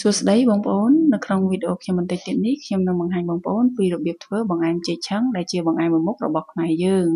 សួស្តីបងប្អូននៅក្នុងវីដេអូខ្ញុំបន្តិចទៀតនេះខ្ញុំនឹងបង្ហាញបងប្អូនពីរបៀបធ្វើបង្អែមចេកឆឹងដែលជាបង្អែមមួយមុខរបស់ខ្មែរយើង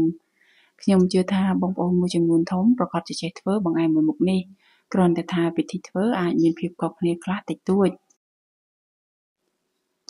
ខ្ញុំជឿថាបងប្អូនមួយចំនួនធំប្រកាសជាចេះធ្វើបង្អែមមួយមុខនេះគ្រាន់តែថាវិធីធ្វើអាចមានភាពខុសគ្នាខ្លះតិចតួច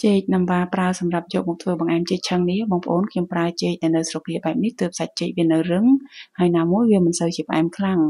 ចេកណាំវ៉ាប្រើសម្រាប់យកមកធ្វើបង្អែមចេកឆឹងនេះបងប្អូនខ្ញុំប្រើចេកដែលនៅស្រុករាបែបនេះទើបសាច់ចេកវានៅរឹងហើយណាមួយវាមិនសូវជាផ្អែមខ្លាំង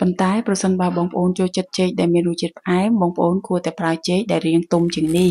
ប៉ុន្តែប្រសិនបើបងប្អូនចូលចិត្តចេកដែលមានរសជាតិផ្អែមបងប្អូនគួរតែប្រើចេកដែលរាងទុំជាងនេះ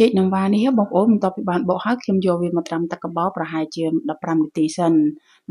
ចេកនឹងវ៉ានេះបងប្អូនបន្ទាប់ពីបានបកហើយខ្ញុំយកវាមកត្រាំទឹកកបោប្រហែលជា15នាទីសិន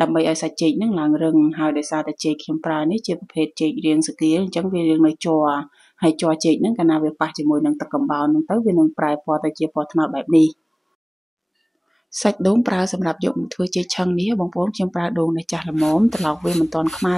ដើម្បីឲ្យសាច់ចេកនឹងឡើងរឹងហើយដោយសារតែចេកខ្ញុំប្រើនេះជាប្រភេទចេករាងស្គាលអញ្ចឹងវារាងនៅជ័រ ហើយជ័រចេកហ្នឹងកាលណាវាប៉ះជាមួយនឹងទឹកកំបោរហ្នឹងទៅវានឹងប្រែពណ៌ទៅជាពណ៌ត្នោតបែបនេះសាច់ដូងប្រើសម្រាប់យកមកធ្វើចេកឆឹងនេះបងប្អូនខ្ញុំប្រើដូងដែលចាស់ល្មមត្រឡប់វាមិនទាន់ខ្មៅ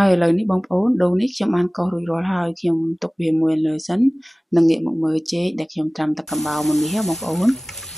ហើយឥឡូវនេះបងប្អូនដូងនេះខ្ញុំបានកោសរួចរាល់ហើយខ្ញុំទុកវាមួយលើសិននិងងាកមកមើលចេកដែលខ្ញុំត្រាំទឹកកំបោរមុននេះបងប្អូន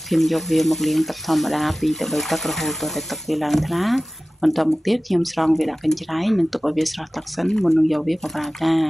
ខ្ញុំយកវាមកលាងទឹកធម្មតា2ទៅ3ទឹករហូតទាល់តែទឹកវាឡើងថ្លាបន្ទាប់មកទៀតខ្ញុំស្រង់វាដាក់កញ្ច្រែងនិងទុកឲ្យវាស្រស់ទឹកសិនមុននឹងយកវាបប្រើការ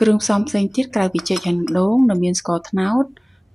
គ្រឿងផ្សំផ្សេងទៀតក្រៅពីចេកហើយដូងនៅមានស្ករត្នោត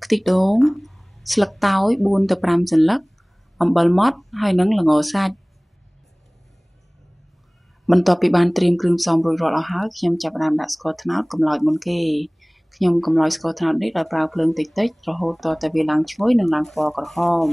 ខ្ទិះដូង ស្លឹកតើយ4ទៅ5សន្លឹកអំបិលម៉ត់ហើយនិងល្ងសាច់បន្ទាប់ពីបានត្រៀមគ្រឿងផ្សំរួចរាល់អស់ហើយខ្ញុំចាប់ផ្ដើមដាក់ស្ករត្នោតកំលោចមុនគេខ្ញុំកំលោចស្ករត្នោតនេះដោយប្រើភ្លើងតិចៗរហូតទាល់តែវាឡើងឈ្ងុយនិងឡើងពណ៌ក្រហម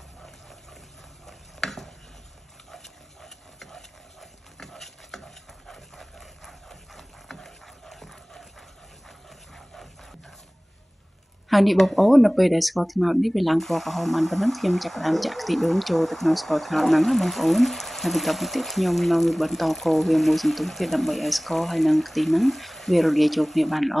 ហើយនេះបងប្អូននៅពេលដែលស្ករត្នោតនេះវាឡើងពណ៌ក្រហមបានប៉ុណ្ណឹងខ្ញុំចាប់ផ្ដើមចាក់ខ្ទិះដូងចូលទៅក្នុងស្ករត្នោតហ្នឹងណាបងប្អូនហើយបន្ទាប់មកទៀតខ្ញុំនៅបន្តកូរវាមួយសន្ទុះទៀតដើម្បីឲ្យស្ករហើយនិងខ្ទិះហ្នឹងវារលាយចូលគ្នាបានល្អ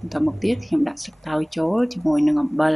បន្តមកទៀតខ្ញុំដាក់ស្លឹកតើយចូលជាមួយនឹងអំបិល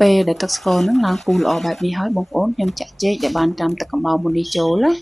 ពេលដែលទឹកស្ករហ្នឹងឡើងពុះល្អបែបនេះហើយបងប្អូនខ្ញុំចាក់ចេកដែលបានត្រាំទឹកកំបោរមុននេះចូលណា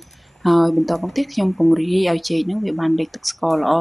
ហើយបន្តមកទៀតខ្ញុំពង្រាយឲ្យចេកហ្នឹងវាបានលេចទឹកស្ករល្អ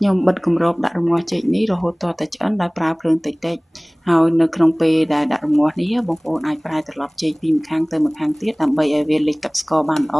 ខ្ញុំបិទគម្របដាក់រងាស់ចេកនេះរហូតទាល់តែឆ្អិនដោយប្រើភ្លើងតិចៗហើយនៅក្នុងពេលដែលដាក់រងាស់នេះបងប្អូនអាចប្រែត្រឡប់ចេកពីម្ខាងទៅម្ខាងទៀតដើម្បីឲ្យវាលិចទឹកស្ករបានល្អ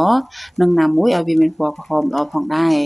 និងណាមួយឲ្យវាមានពណ៌ក្រហមល្អផងដែរ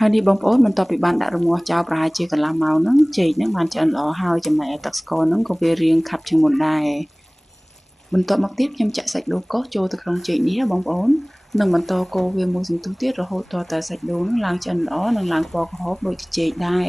ហើយនេះបងប្អូនបន្ទាប់ពីបានដាក់រងាស់ចោលប្រហែលជាកន្លះម៉ោងហ្នឹងចេកហ្នឹងបានឆ្អិនល្អហើយចំណែកឯទឹកស្ករហ្នឹងក៏វារាងខាប់ជាងមុនដែរ បន្ទាប់មកទៀតខ្ញុំចាក់សាច់ដូងកោសចូលទៅក្នុងចេកនេះបងប្អូននិងបន្តកូរវាមួយសន្ទុះទៀតរហូតទាល់តែសាច់ដូងនឹងឡើងឆ្អិនល្អនិងឡើងពណ៌ក្រហមដូចចេកដែរ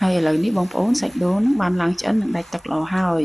ហើយឥឡូវនេះបងប្អូនសាច់ដូងនឹងបានឡើងឆ្អិននិងដាច់ទឹកល្អហើយ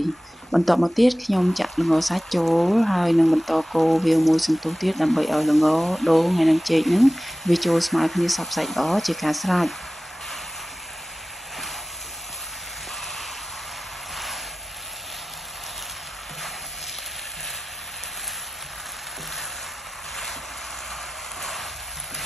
បន្ទាប់មកទៀតខ្ញុំចាក់ល្ងសាច់ចូលហើយនឹងបន្តកូរវាមួយសន្ទុះទៀតដើម្បីឲ្យល្ងដូងហើយនឹងចេកហ្នឹងវាចូលស្មើគ្នាសព្វសាច់ល្អជាការស្រេច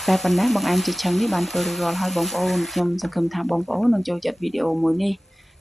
តែប៉ុណ្ណេះបងអែមជាឆឹងនេះបានធ្វើរួចរាល់ហើយបងប្អូនខ្ញុំសង្ឃឹមថាបងប្អូននឹងចូលចិត្តវីដេអូមួយនេះ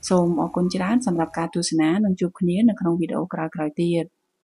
សូមអរគុណច្រើនសម្រាប់ការទស្សនានិងជួបគ្នានៅក្នុងវីដេអូក្រោយៗទៀត